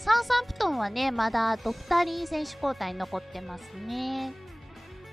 サウサンプトンはね、まだあと2人選手交代残ってますね。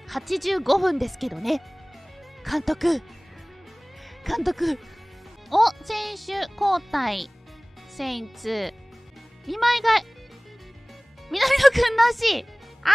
85分ですけどね。監督。監督。お、選手交代。セインツ。見舞いが、南野くんなし。あ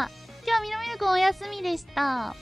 は今日南野くんお休みでした。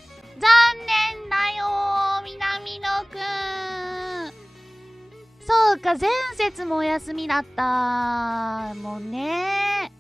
そうか、前節もお休みだった。もうね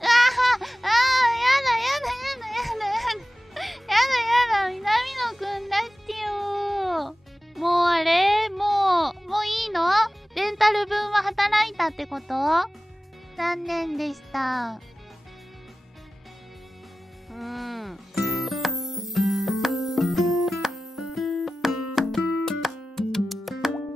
うわああやだやだやだやだやだ。やだやだ、南野くんだってよもうあれもう、もういいのレンタル分は働いたってこと残念でした。